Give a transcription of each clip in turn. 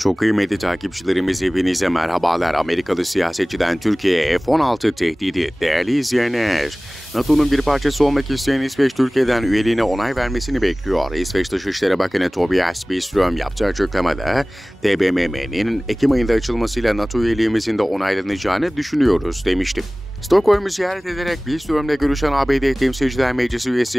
Çok kıymetli takipçilerimiz hepinize merhabalar. Amerikalı siyasetçiden Türkiye'ye F-16 tehdidi. Değerli izleyenler, NATO'nun bir parçası olmak isteyen İsveç Türkiye'den üyeliğine onay vermesini bekliyor. İsveç Dışişleri Bakanı Tobias Billström yaptığı açıklamada TBMM'nin Ekim ayında açılmasıyla NATO üyeliğimizin de onaylanacağını düşünüyoruz demişti. Stockholm'u ziyaret ederek Billström'le görüşen ABD Temsilciler Meclisi üyesi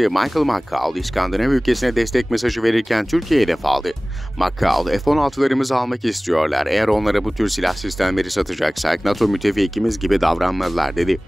Michael McCall, İskandinav ülkesine destek mesajı verirken Türkiye'ye hedef aldı. McCall, F-16'larımızı almak istiyorlar. Eğer onlara bu tür silah sistemleri satacaksak NATO müttefikimiz gibi davranmalılar dedi.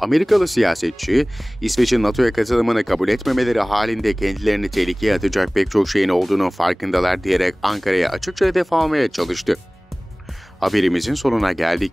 Amerikalı siyasetçi, İsveç'in NATO'ya katılımını kabul etmemeleri halinde kendilerini tehlikeye atacak pek çok şeyin olduğunun farkındalar diyerek Ankara'ya açıkça hedef almaya çalıştı. Haberimizin sonuna geldik.